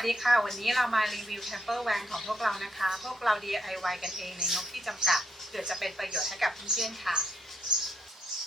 วัสดีค่ะ วันนี้เรามารีวิวแคมเปอร์แวนของพวกเรานะคะ พวกเรา DIY กันเองในงบที่จำกัดเพื่อจะเป็นประโยชน์ให้กับเพื่อนๆค่ะ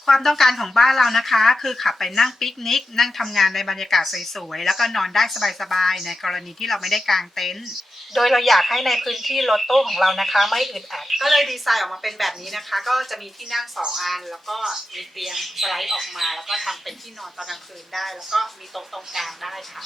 ความต้องการของบ้านเรานะคะ คือขับไปนั่งปิกนิก นั่งทำงานในบรรยากาศสวยๆ แล้วก็นอนได้สบายๆ ในกรณีที่เราไม่ได้กางเต็นท์โดยเราอยากให้ในพื้นที่รถตู้ของเรานะคะ ไม่อึดอัดก็เลยดีไซน์ออกมาเป็นแบบนี้นะคะ ก็จะมีที่นั่งสองอัน แล้วก็มีเตียงสไลด์ออกมา แล้วก็ทำเป็นที่นอนตอนกลางคืนได้ แล้วก็มีโต๊ะตรงกลางได้ค่ะ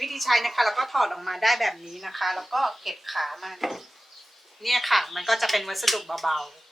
วิธีใช้นะคะเราก็ถอดออกมาได้แบบนี้นะคะ แล้วก็เก็บขามันเนี่ยค่ะ มันก็จะเป็นวัสดุเบาๆ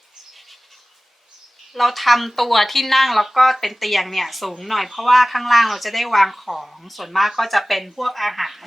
เราทำตัวที่นั่งแล้วก็เป็นเตียงเนี่ยสูงหน่อยเพราะว่าข้างล่างเราจะได้วางของส่วนมากก็จะเป็นพวกอาหาร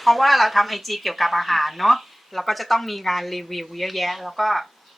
เพราะว่าเราทำไอจีเกี่ยวกับอาหารเนาะเราก็จะต้องมีงานรีวิวเยอะแยะ แล้วก็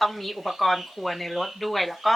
ต้องมีอุปกรณ์ครัวในรถด้วย แล้วก็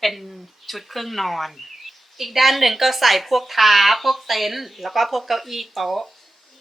เป็นชุดเครื่องนอน อีกด้านหนึ่งก็ใส่พวกท้าพวกเต็นท์แล้วก็พวกเก้าอี้โต๊ะ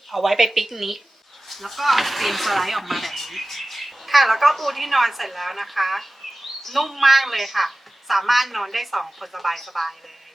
เอาไว้ไปปิกนิกแล้วก็เตรียมสไลด์ออกมาแบบนี้ ค่ะแล้วก็ปูที่นอนเสร็จแล้วนะคะ นุ่มมากเลยค่ะ สามารถนอนได้สองคนสบายๆเลย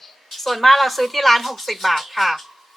ส่วนมากเราซื้อที่ร้าน 60 บาทค่ะ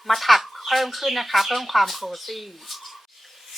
มาถักเพิ่มขึ้นนะคะ เพิ่มความโคซี่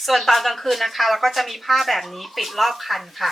ส่วนตอนกลางคืนนะคะ เราก็จะมีผ้าแบบนี้ปิดรอบคันค่ะ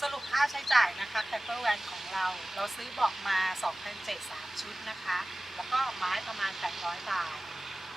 สรุปค่าใช้จ่ายนะคะแคปเปอร์แวนของเรา เราซื้อบอกมา2,000เจ็ดสามชุดนะคะ แล้วก็ไม้ประมาณ 800 บาท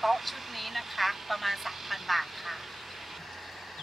โต๊ะชุดนี้นะคะ ประมาณ 3,000 บาทค่ะ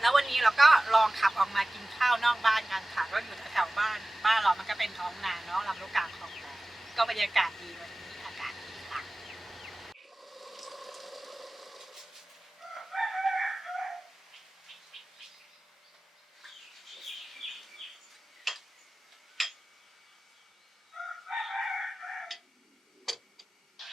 แล้ววันนี้เราก็ลองขับออกมากินข้าวนอกบ้านกันค่ะก็อยู่แถวๆบ้าน บ้านเรามันก็เป็นท้องนาเนาะลำลูกกาของเราก็บรรยากาศดีวันนี้